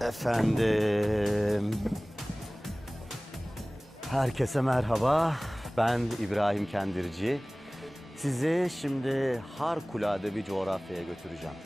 Efendim. Herkese merhaba. Ben İbrahim Kendirci. Sizi şimdi harikulade bir coğrafyaya götüreceğim.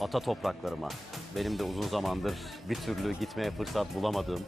Ata topraklarıma. Benim de uzun zamandır bir türlü gitmeye fırsat bulamadığım.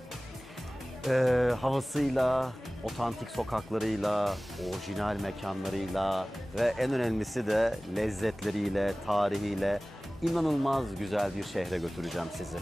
Ee, havasıyla, otantik sokaklarıyla, orijinal mekanlarıyla ve en önemlisi de lezzetleriyle, tarihiyle inanılmaz güzel bir şehre götüreceğim sizi.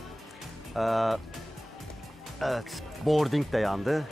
Ee, evet, boarding de yandı.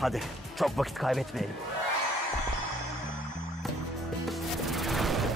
Hadi çok vakit kaybetmeyelim.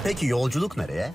Peki yolculuk nereye?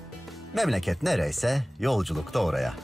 Memleket nereyse yolculuk da oraya.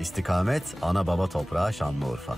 İstikamet ana baba toprağı Şanlıurfa.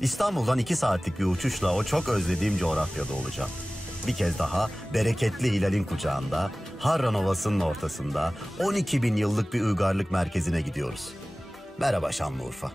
İstanbul'dan iki saatlik bir uçuşla o çok özlediğim coğrafyada olacağım. Bir kez daha bereketli Hilal'in kucağında, Harran Ovası'nın ortasında 12 bin yıllık bir uygarlık merkezine gidiyoruz. Merhaba Şanlıurfa.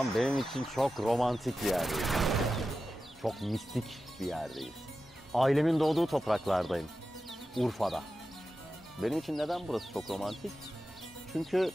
An benim için çok romantik bir yerdeyiz. Çok mistik bir yerdeyiz. Ailemin doğduğu topraklardayım. Urfa'da. Benim için neden burası çok romantik? Çünkü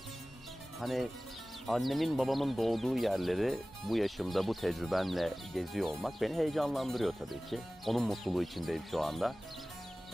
hani annemin babamın doğduğu yerleri bu yaşımda bu tecrübemle geziyor olmak beni heyecanlandırıyor tabii ki. Onun mutluluğu içindeyim şu anda.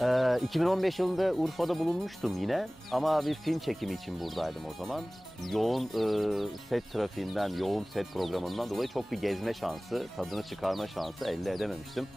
Ee, 2015 yılında Urfa'da bulunmuştum yine ama bir film çekimi için buradaydım o zaman. Yoğun e, set trafiğinden, yoğun set programından dolayı çok bir gezme şansı, tadını çıkarma şansı elde edememiştim.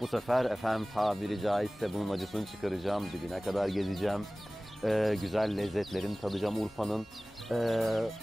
Bu sefer efendim tabiri caizse bunun acısını çıkaracağım, dibine kadar gezeceğim. Ee, güzel lezzetlerini tadacağım Urfa'nın. Ee,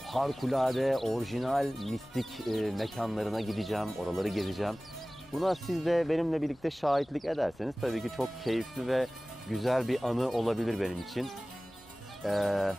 harikulade, orijinal, mistik e, mekanlarına gideceğim, oraları gezeceğim. Buna siz de benimle birlikte şahitlik ederseniz tabii ki çok keyifli ve güzel bir anı olabilir benim için. Ee,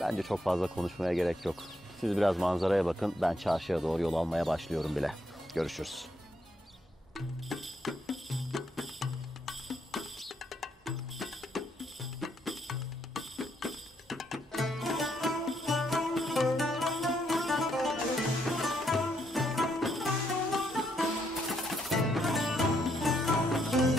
bence çok fazla konuşmaya gerek yok. Siz biraz manzaraya bakın. Ben çarşıya doğru yol almaya başlıyorum bile. Görüşürüz.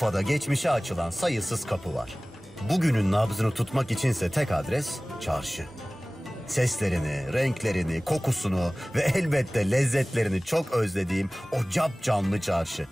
Urfa'da geçmişe açılan sayısız kapı var. Bugünün nabzını tutmak içinse tek adres çarşı. Seslerini, renklerini, kokusunu ve elbette lezzetlerini çok özlediğim o cap canlı çarşı.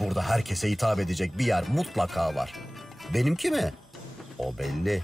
Burada herkese hitap edecek bir yer mutlaka var. Benimki mi? O belli.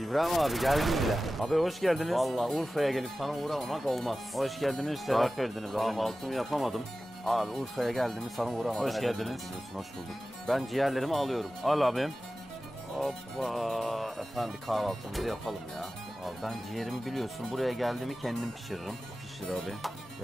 İbrahim abi geldin bile. Abi hoş geldiniz. Vallahi Urfa'ya gelip sana uğramamak olmaz. Hoş geldiniz. Şeref verdiniz. Kahvaltımı yapamadım. Abi Urfa'ya geldim sana uğramadan. Hoş geldiniz. diyorsun, Hoş bulduk. Ben ciğerlerimi alıyorum. Al abim. Hoppa. Efendim bir kahvaltımızı yapalım ya. Abi ben ciğerimi biliyorsun. Buraya geldiğimi kendim pişiririm. Pişir abi.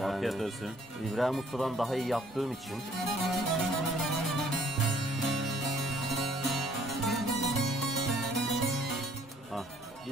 Yani- Afiyet olsun. İbrahim Usta'dan daha iyi yaptığım için.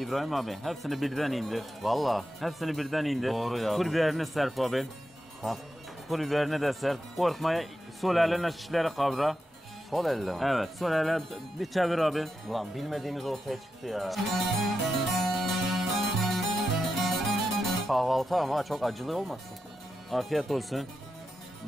İbrahim abi hepsini birden indir. Valla. Hepsini birden indir. Doğru ya. Pul biberini serp abi. Ha. Pul biberini de serp. Korkmaya sol eline şişleri kavra. Sol elle mi? Evet sol eline bir çevir abi. Ulan bilmediğimiz ortaya çıktı ya. Kahvaltı ama çok acılı olmasın. Afiyet olsun.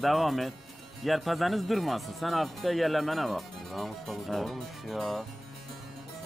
Devam et. Yerpazeniz durmasın. Sen hafif de yerlemene bak. Bu Evet. doğrumuş ya.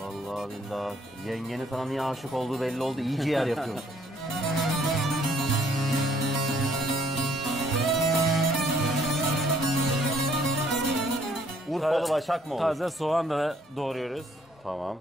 Vallahi billahi. Yengenin sana niye aşık olduğu belli oldu. İyi ciğer yapıyorsun. Urfalı başak mı olur? Taze soğan da doğruyoruz. Tamam.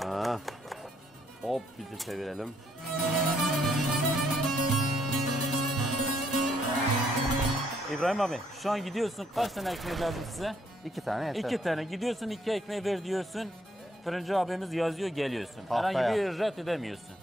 Ha. Hop bir de çevirelim. İbrahim abi şu an gidiyorsun. Kaç tane ekmek lazım size? İki tane yeter. İki tane. Gidiyorsun iki ekmeği ver diyorsun. Fırıncı abimiz yazıyor geliyorsun. Tahtaya. Herhangi bir red edemiyorsun.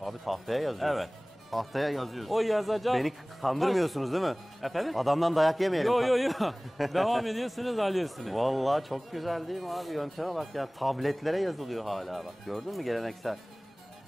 Abi tahtaya yazıyor. Evet. Tahtaya yazıyoruz. O yazacak. Beni kandırmıyorsunuz değil mi? Efendim? Adamdan dayak yemeyelim. Yo yo yo. Devam ediyorsunuz alıyorsunuz. Vallahi çok güzel değil mi abi? Yönteme bak ya. Tabletlere yazılıyor hala bak. Gördün mü geleneksel?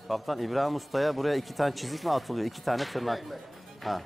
Kaptan İbrahim Usta'ya buraya iki tane çizik mi atılıyor? İki tane tırnak. Ha.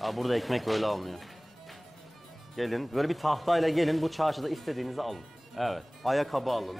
Aa, burada ekmek böyle alınıyor. Gelin. Böyle bir tahtayla gelin. Bu çarşıda istediğinizi alın. Evet. Ayakkabı alın.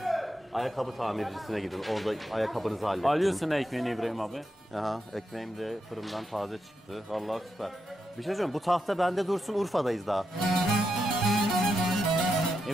Ayakkabı tamircisine gidin. Orada ayakkabınızı halledin. Alıyorsun ekmeğini İbrahim abi. Aha, ekmeğim de fırından taze çıktı. Vallahi süper. Bir şey söyleyeyim. Bu tahta bende dursun. Urfa'dayız daha.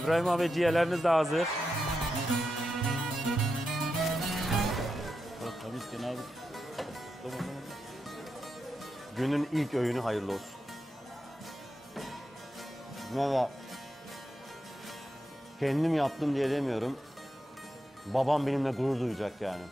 İbrahim abi ciğerleriniz de hazır. Günün ilk öğünü hayırlı olsun. Valla kendim yaptım diye demiyorum. Babam benimle gurur duyacak yani.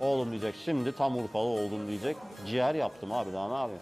Oğlum diyecek şimdi tam Urfalı oldum diyecek. Ciğer yaptım abi daha ne yapayım?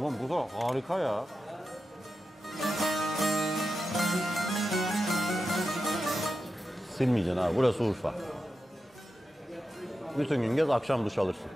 Ulan bu da harika ya. Silmeyeceksin abi burası Urfa. Bütün gün gez akşam duş alırsın.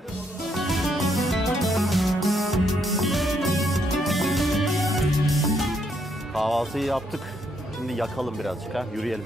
Kahvaltıyı yaptık. Şimdi yakalım birazcık ha, yürüyelim.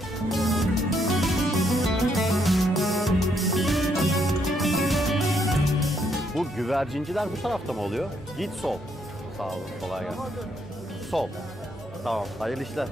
Bu güvercinciler bu tarafta mı oluyor? Git sol. Sağ olun, kolay gelsin. Sol. Tamam, hayırlı işler.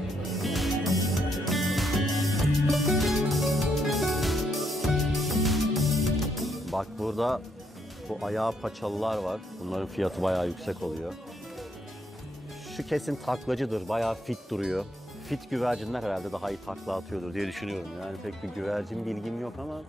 Bak burada bu ayağı paçalılar var. Bunların fiyatı bayağı yüksek oluyor. Şu kesin taklacıdır. Bayağı fit duruyor. Fit güvercinler herhalde daha iyi takla atıyordur diye düşünüyorum. Yani pek bir güvercin bilgim yok ama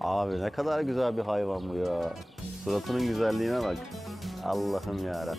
abi ne kadar güzel bir hayvan bu ya. Suratının güzelliğine bak. Allah'ım ya ya.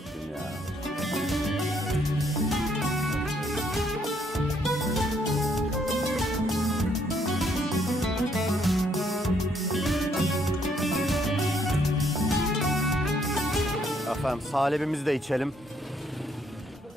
Efendim salebimizi de içelim.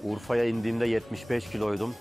Urfa'ya indiğimde 75 kiloydum.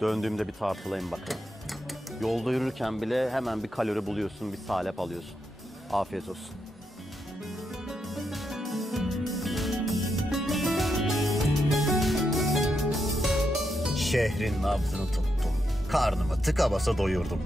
Döndüğümde bir tartılayım bakın. Yolda yürürken bile hemen bir kalori buluyorsun, bir salep alıyorsun. Afiyet olsun. Şehrin nabzını tuttum. Karnımı tıka basa doyurdum.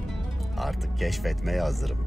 Artık keşfetmeye hazırım.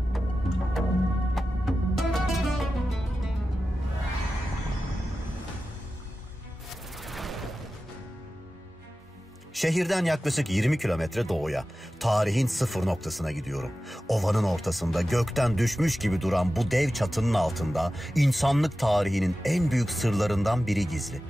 Şehirden yaklaşık 20 kilometre doğuya, tarihin sıfır noktasına gidiyorum. Ovanın ortasında gökten düşmüş gibi duran bu dev çatının altında insanlık tarihinin en büyük sırlarından biri gizli.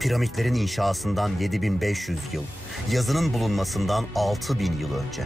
Piramitlerin inşasından 7500 yıl, yazının bulunmasından 6000 yıl önce.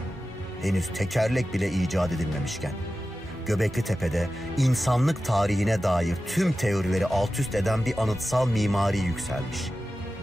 Henüz tekerlek bile icat edilmemişken. Göbekli Tepe'de insanlık tarihine dair tüm teorileri alt üst eden bir anıtsal mimari yükselmiş.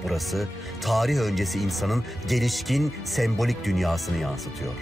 Burası tarih öncesi insanın gelişkin sembolik dünyasını yansıtıyor.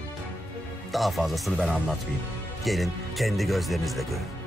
Daha fazlasını ben anlatmayayım. Gelin kendi gözlerinizle görün.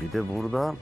Bir de burada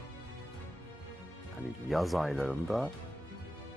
hani yaz aylarında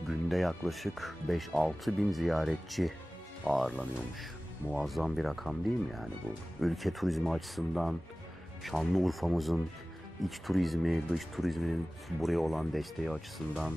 günde yaklaşık 5-6 bin ziyaretçi ağırlanıyormuş. Muazzam bir rakam değil mi yani bu? Ülke turizmi açısından Şanlıurfa'mızın iç turizmi, dış turizminin buraya olan desteği açısından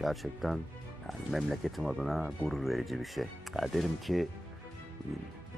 gerçekten yani memleketim adına gurur verici bir şey. Ya derim ki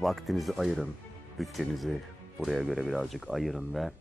vaktinizi ayırın, bütçenizi buraya göre birazcık ayırın ve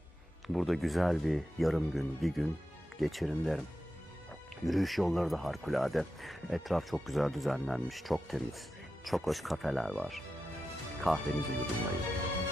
burada güzel bir yarım gün, bir gün geçirin derim. Yürüyüş yolları da harikulade. Etraf çok güzel düzenlenmiş, çok temiz. Çok hoş kafeler var. Kahvenizi yudumlayın.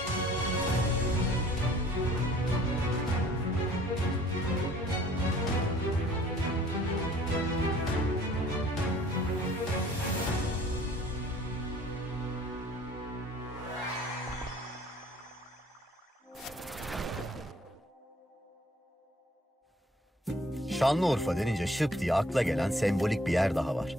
Şanlıurfa denince şıp diye akla gelen sembolik bir yer daha var.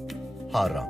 Harran.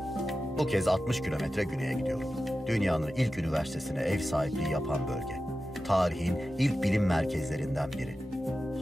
Bu kez 60 kilometre güneye gidiyorum. Dünyanın ilk üniversitesine ev sahipliği yapan bölge. Tarihin ilk bilim merkezlerinden biri.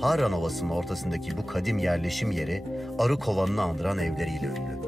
Harran Ovası'nın ortasındaki bu kadim yerleşim yeri arı kovanını andıran evleriyle ünlü.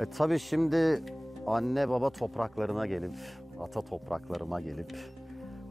E tabii şimdi anne baba topraklarına gelip, ata topraklarıma gelip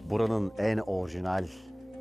buranın en orijinal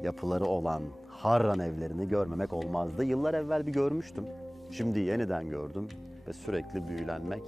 yapıları olan Harran evlerini görmemek olmazdı. Yıllar evvel bir görmüştüm. Şimdi yeniden gördüm ve sürekli büyülenmek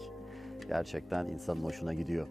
gerçekten insanın hoşuna gidiyor.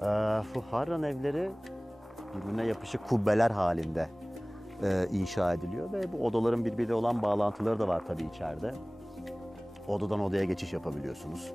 Ee, bu Harran evleri birbirine yapışık kubbeler halinde e, inşa ediliyor ve bu odaların birbiriyle olan bağlantıları da var tabii içeride. Odadan odaya geçiş yapabiliyorsunuz.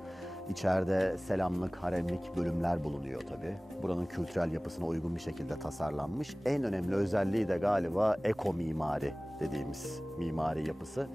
İçeride selamlık, haremlik bölümler bulunuyor tabii. Buranın kültürel yapısına uygun bir şekilde tasarlanmış. En önemli özelliği de galiba eko mimari dediğimiz mimari yapısı.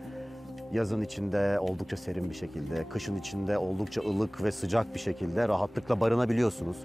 Yazın içinde oldukça serin bir şekilde, kışın içinde oldukça ılık ve sıcak bir şekilde rahatlıkla barınabiliyorsunuz.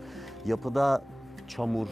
Yapıda çamur,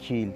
kil,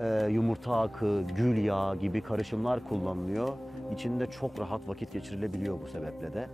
e, yumurta akı, gül yağı gibi karışımlar kullanılıyor. İçinde çok rahat vakit geçirilebiliyor bu sebeple de.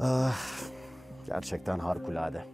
Ah, gerçekten harikulade.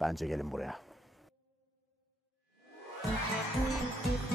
Bence gelin buraya.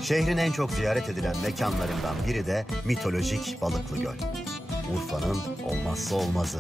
Şehrin en çok ziyaret edilen mekanlarından biri de mitolojik Balıklı Göl. Urfa'nın olmazsa olmazı.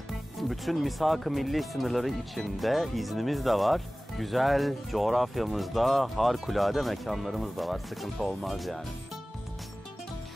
Bütün misak-ı milli sınırları içinde iznimiz de var. Güzel coğrafyamızda harikulade mekanlarımız da var. Sıkıntı olmaz yani.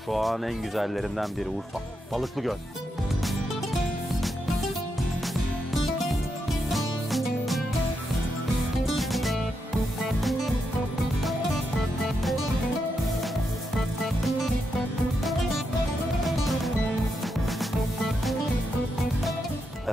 Şu an en güzellerinden biri Urfa. Balıklı Göl.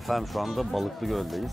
Efendim şu anda Balıklı Göl'deyiz.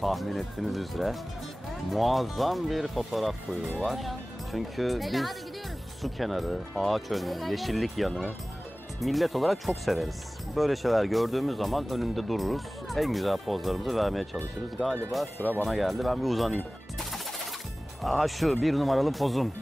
Tahmin ettiğiniz üzere muazzam bir fotoğraf kuyruğu var. Çünkü biz su kenarı, ağaç önü, yeşillik yanı millet olarak çok severiz. Böyle şeyler gördüğümüz zaman önünde dururuz. En güzel pozlarımızı vermeye çalışırız. Galiba sıra bana geldi. Ben bir uzanayım. Aha şu bir numaralı pozum.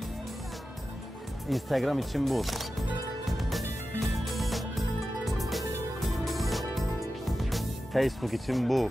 Instagram için bu. Facebook için bu.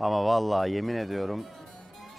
Ama vallahi yemin ediyorum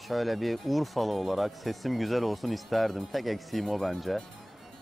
şöyle bir Urfalı olarak sesim güzel olsun isterdim. Tek eksiğim o bence.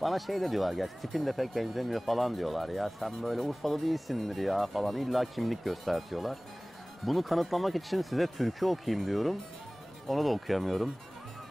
Bana şey de diyorlar gerçi tipin de pek benzemiyor falan diyorlar ya sen böyle Urfalı değilsindir ya falan illa kimlik göstertiyorlar. Bunu kanıtlamak için size türkü okuyayım diyorum. Onu da okuyamıyorum.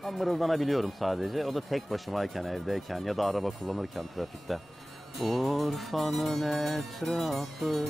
Ben mırıldanabiliyorum sadece. O da tek başımayken, evdeyken ya da araba kullanırken trafikte. Urfa'nın etrafı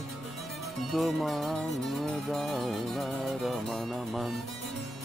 dumanlı dağlar aman aman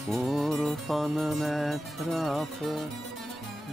Urfa'nın etrafı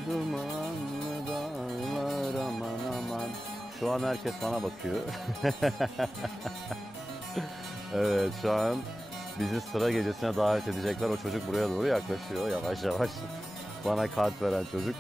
dumanlı dağlar aman aman Şu an herkes bana bakıyor. evet şu an bizi sıra gecesine davet edecekler. O çocuk buraya doğru yaklaşıyor yavaş yavaş. Bana kart veren çocuk.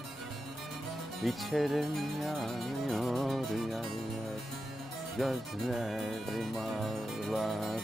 İçerim yanıyor yar yar Gözlerim ağlar.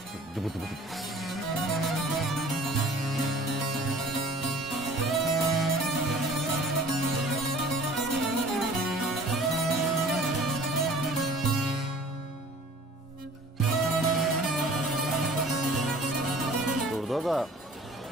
Burada da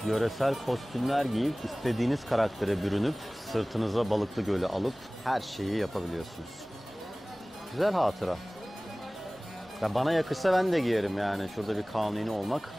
yöresel kostümler giyip istediğiniz karaktere bürünüp sırtınıza balıklı gölü alıp her şeyi yapabiliyorsunuz. Güzel hatıra. Ya bana yakışsa ben de giyerim yani şurada bir kanuni olmak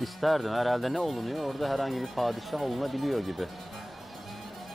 isterdim. Herhalde ne olunuyor? Orada herhangi bir padişah olunabiliyor gibi.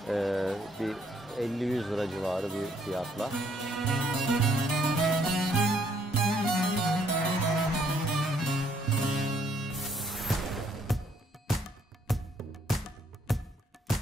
Ee, bir 50-100 lira civarı bir fiyatla.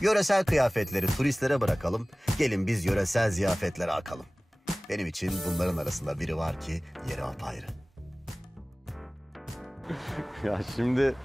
Yöresel kıyafetleri turistlere bırakalım, gelin biz yöresel ziyafetlere akalım. Benim için bunların arasında biri var ki yeri apayrı. Ya şimdi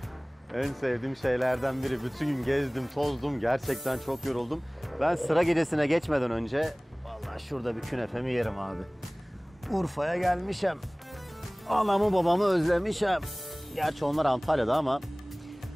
en sevdiğim şeylerden biri. Bütün gün gezdim, tozdum. Gerçekten çok yoruldum. Ben sıra gecesine geçmeden önce vallahi şurada bir künefemi yerim abi. Urfa'ya gelmişim. Anamı babamı özlemişim. Gerçi onlar Antalya'da ama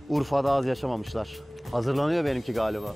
Urfa'da az yaşamamışlar. Hazırlanıyor benimki galiba.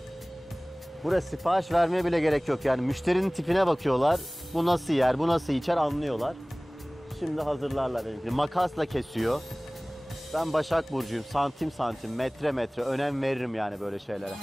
Buraya sipariş vermeye bile gerek yok. Yani müşterinin tipine bakıyorlar. Bu nasıl yer, bu nasıl içer anlıyorlar. Şimdi hazırlarlar benimki. Makasla kesiyor. Ben Başak Burcu'yum. Santim santim, metre metre önem veririm yani böyle şeylere.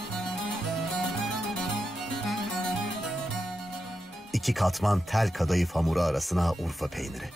İki katman tel kadayıf hamuru arasına Urfa peyniri.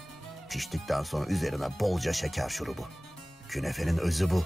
Piştikten sonra üzerine bolca şeker şurubu. Künefenin özü bu.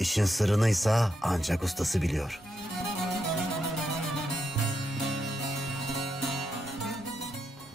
İşin sırrını ise ancak ustası biliyor.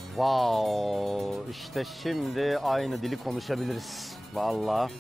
Wow, işte şimdi aynı dili konuşabiliriz. Vallahi.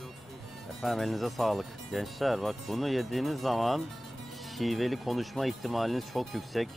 Efendim elinize sağlık. Gençler bak bunu yediğiniz zaman şiveli konuşma ihtimaliniz çok yüksek.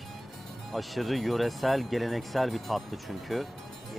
Aşırı yöresel, geleneksel bir tatlı çünkü.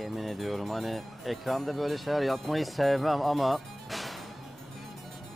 Yemin ediyorum hani ekranda böyle şeyler yapmayı sevmem ama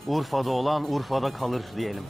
Urfa'da olan Urfa'da kalır diyelim.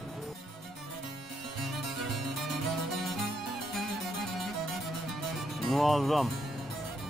Muazzam.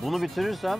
Bunu bitirirsem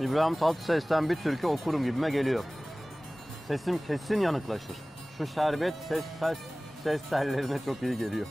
İbrahim Tatlıses'ten bir türkü okurum gibime geliyor. Sesim kesin yanıklaşır. Şu şerbet ses, ses, ses tellerine çok iyi geliyor.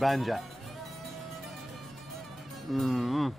Bence. Hmm.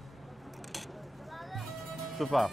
Süper.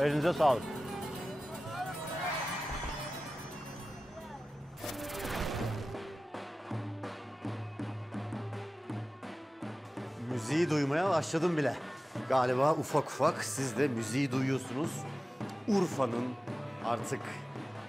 Elinize sağlık. Duymaya başladım bile. Galiba ufak ufak siz de müziği duyuyorsunuz. Urfa'nın artık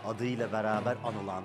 adıyla beraber anılan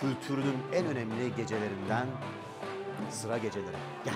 kültürünün en önemli gecelerinden sıra geceleri. Gel.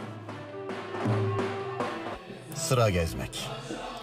Sıra gezmek.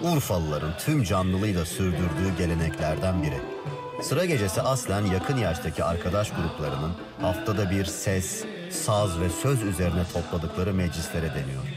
Urfalıların tüm canlılığıyla sürdürdüğü geleneklerden biri. Sıra gecesi aslen yakın yaştaki arkadaş gruplarının haftada bir ses, saz ve söz üzerine topladıkları meclislere deniyor.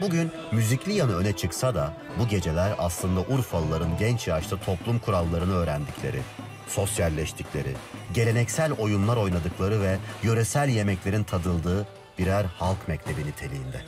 Bugün müzikli yanı öne çıksa da bu geceler aslında Urfalıların genç yaşta toplum kurallarını öğrendikleri, sosyalleştikleri, geleneksel oyunlar oynadıkları ve yöresel yemeklerin tadıldığı birer halk mektebi niteliğinde.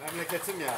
Memleketim ya.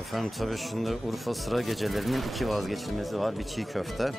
Efendim tabii şimdi Urfa sıra gecelerinin iki vazgeçilmezi var. Bir çiğ köfte.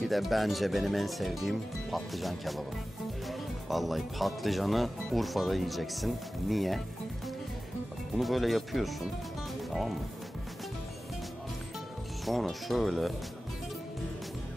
Bir de bence benim en sevdiğim patlıcan kebabı. Vallahi patlıcanı Urfa'da yiyeceksin. Niye? Bunu böyle yapıyorsun. Tamam mı? Sonra şöyle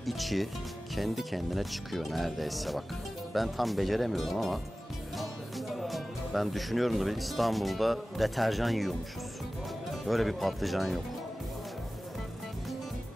içi kendi kendine çıkıyor neredeyse bak. Ben tam beceremiyorum ama ben düşünüyorum da biz İstanbul'da deterjan yiyormuşuz. Böyle bir patlıcan yok.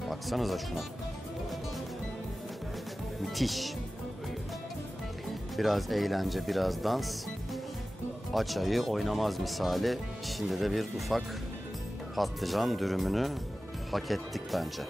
Baksanıza şuna. Müthiş. Biraz eğlence, biraz dans. Aç ayı oynamaz misali. Şimdi de bir ufak patlıcan dürümünü hak ettik bence.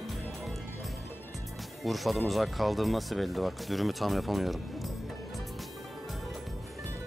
Urfa'dan uzak kaldığım nasıl belli bak. Dürümü tam yapamıyorum.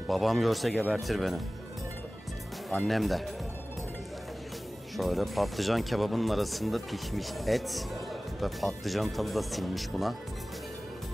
Babam görse gebertir beni. Annem de. Şöyle patlıcan kebabının arasında pişmiş et ve patlıcan tadı da silmiş buna.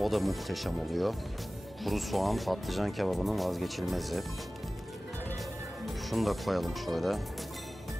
O da muhteşem oluyor. Kuru soğan patlıcan kebabının vazgeçilmezi. Şunu da koyalım şöyle.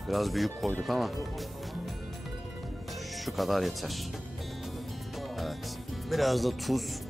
Biraz büyük koyduk ama şu kadar yeter. Evet. Biraz da tuz.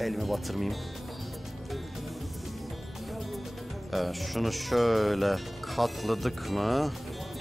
Elimi batırmayayım. Evet, şunu şöyle katladık mı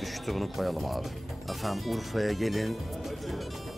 düştü bunu koyalım abi. Efendim Urfa'ya gelin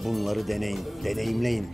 bunları deneyin, deneyimleyin.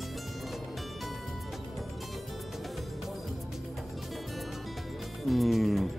Hmm.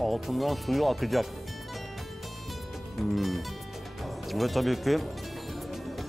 Altından suyu akacak. Hmm. Ve tabii ki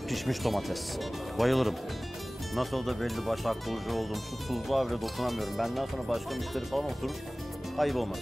pişmiş domates. Bayılırım. Nasıl da belli Başak Burcu oldum. Şu tuzluğa bile dokunamıyorum. Benden sonra başka müşteri falan oturur. Ayıp olmaz.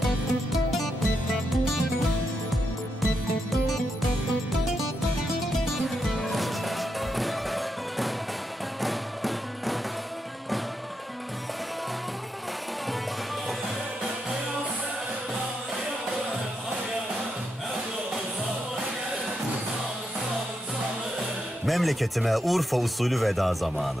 Memleketime Urfa usulü veda zamanı.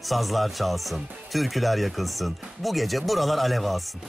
Sazlar çalsın, türküler yakılsın, bu gece buralar alev alsın.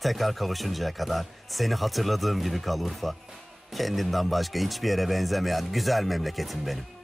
Tekrar kavuşuncaya kadar seni hatırladığım gibi kal Urfa. Kendinden başka hiçbir yere benzemeyen güzel memleketim benim.